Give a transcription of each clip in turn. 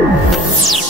Bye.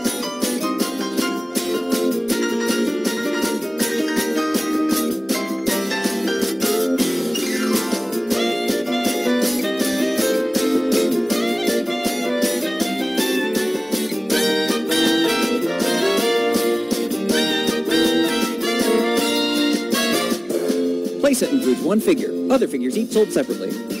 Playset includes one figure. Other figures each sold separately.